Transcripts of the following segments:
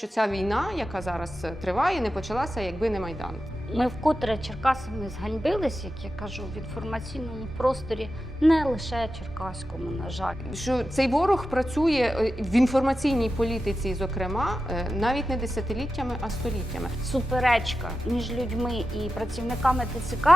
Що ця війна, яка зараз е, триває, не почалася, якби не майдан. Ми вкотре Черкасами зганьбились, як я кажу, в інформаційному просторі, не лише Черкаському, на жаль. Що цей ворог працює е, в інформаційній політиці, зокрема, е, навіть не десятиліттями, а століттями. Суперечка між людьми і працівниками ТЦК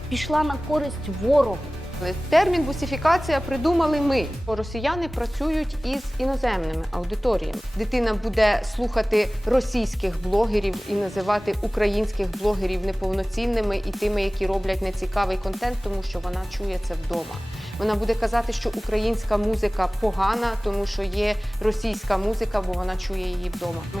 пішла на користь ворогу. Але Термін бусифікація придумали ми. Росіяни працюють із іноземними аудиторіями. Дитина буде слухати російських блогерів і називати українських блогерів неповноцінними і тими, які роблять нецікавий контент, тому що вона чує це вдома. Вона буде казати, що українська музика погана, тому що є російська музика, бо вона чує її вдома. Ми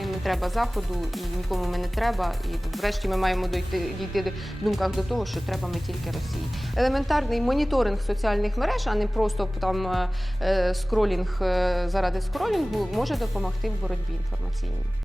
не треба заходу і нікому ми не треба. І врешті ми маємо дійти дійти в думках до того, що треба ми тільки Росії. Елементарний моніторинг соціальних мереж, а не просто там е, е, скролінг е, заради скролінгу, може допомогти в боротьбі інформаційній.